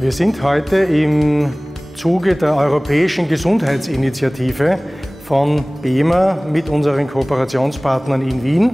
Wir sind heute im Zuge der Europäischen Gesundheitsinitiative von BEMA mit unseren Kooperationspartnern in Wien.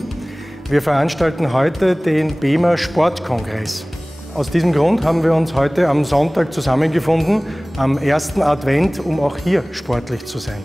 Wir veranstalten heute den BEMA Sportkongress. Aus diesem Grund haben wir uns heute am Sonntag zusammengefunden, am ersten Advent, um auch hier sportlich zu sein.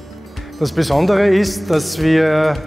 Das Besondere ist, dass wir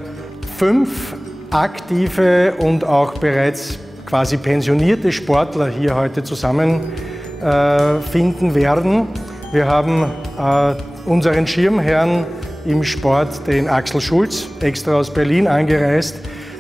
fünf aktive und auch bereits quasi pensionierte Sportler hier heute zusammenfinden äh, werden. Wir haben äh, unseren Schirmherrn im Sport, den Axel Schulz, extra aus Berlin angereist.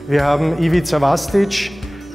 Wir haben Ivica Vastic,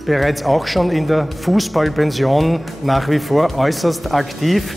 bereits auch schon in der Fußballpension nach wie vor äußerst aktiv.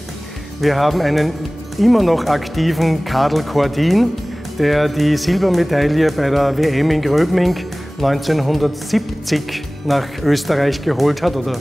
Wir haben einen immer noch aktiven Kadel Cordin, der die Silbermedaille bei der WM in Gröbming 1970 nach Österreich geholt hat oder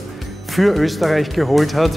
für Österreich geholt hat.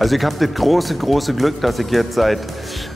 Also ich habe das große, große Glück, dass ich jetzt seit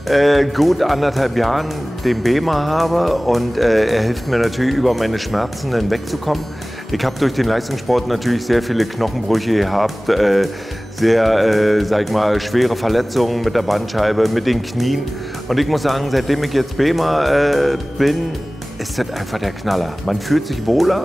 äh, gut anderthalb Jahren den BEMA habe und äh, er hilft mir natürlich über meine Schmerzen hinwegzukommen. Ich habe durch den Leistungssport natürlich sehr viele Knochenbrüche gehabt, äh, sehr, äh, sag mal, schwere Verletzungen mit der Bandscheibe, mit den Knien. Und ich muss sagen, seitdem ich jetzt BEMA äh, bin, ist das einfach der Knaller. Man fühlt sich wohler,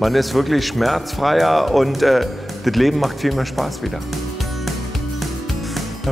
man ist wirklich schmerzfreier und äh, das Leben macht viel mehr Spaß wieder.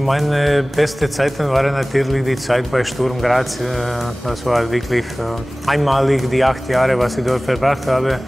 Meine beste Zeiten waren natürlich die Zeit bei Sturm Graz. Das war wirklich einmalig, die acht Jahre, was ich dort verbracht habe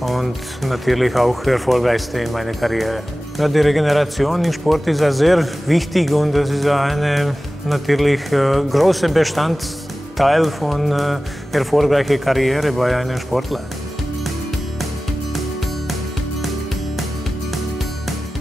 und natürlich auch erfolgreichste in meiner Karriere. Die Regeneration im Sport ist sehr wichtig und das ist ein natürlich äh, großer Bestandteil von äh, erfolgreicher Karriere bei einem Sportler.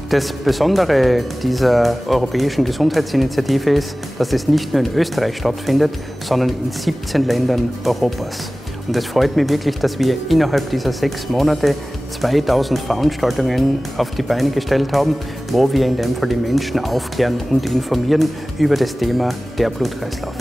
Das Besondere dieser europäischen Gesundheitsinitiative ist, dass es nicht nur in Österreich stattfindet, sondern in 17 Ländern Europas. Und es freut mich wirklich, dass wir innerhalb dieser sechs Monate 2000 Veranstaltungen auf die Beine gestellt haben, wo wir in dem Fall die Menschen aufklären und informieren über das Thema der Blutkreislauf.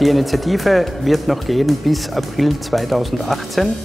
Die Initiative wird noch gehen bis April 2018.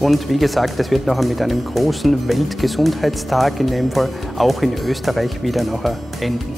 Und wie gesagt, es wird nachher mit einem großen Weltgesundheitstag in dem Fall auch in Österreich wieder nachher enden.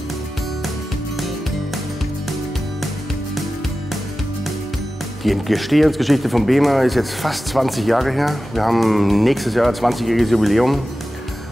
Die Entstehungsgeschichte von BEMA ist jetzt fast 20 Jahre her. Wir haben nächstes Jahr 20-jähriges Jubiläum.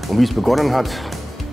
Und wie es begonnen hat,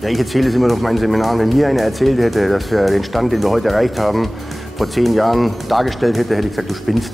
ja, ich erzähle es immer noch auf meinen Seminaren, wenn mir einer erzählt hätte, dass wir den Stand, den wir heute erreicht haben, vor zehn Jahren dargestellt hätte, hätte ich gesagt, du spinnst.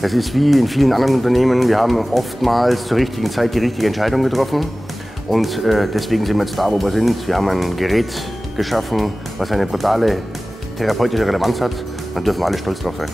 Das ist wie in vielen anderen Unternehmen. Wir haben oftmals zur richtigen Zeit die richtige Entscheidung getroffen. Und äh, deswegen sind wir jetzt da, wo wir sind. Wir haben ein Gerät geschaffen, was eine brutale therapeutische Relevanz hat. Dann dürfen wir alle stolz drauf sein.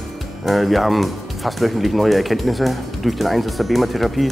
Äh, wir haben fast wöchentlich neue Erkenntnisse durch den Einsatz der BEMA-Therapie.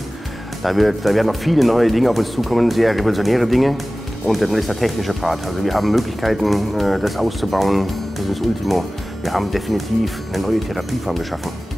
Da, da, werden noch viele neue Dinge auf uns zukommen, sehr revolutionäre Dinge. Und dann ist der technische Part. Also wir haben Möglichkeiten, äh, das auszubauen bis ins Ultimo. Wir haben definitiv eine neue Therapieform geschaffen.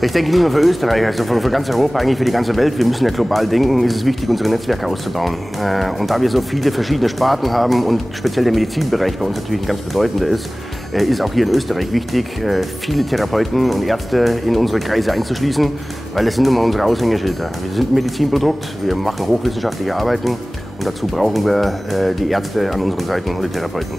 Ich denke nicht nur für Österreich, also für, für, ganz Europa, eigentlich für die ganze Welt. Wir müssen ja global denken, ist es wichtig, unsere Netzwerke auszubauen. Äh, und da wir so viele verschiedene Sparten haben und speziell der Medizinbereich bei uns natürlich ein ganz bedeutender ist, äh, ist auch hier in Österreich wichtig, äh, viele Therapeuten und Ärzte in unsere Kreise einzuschließen, weil das sind nun mal unsere Aushängeschilder. Wir sind ein Medizinprodukt, wir machen hochwissenschaftliche Arbeiten und dazu brauchen wir die Ärzte an unseren Seiten und die Therapeuten.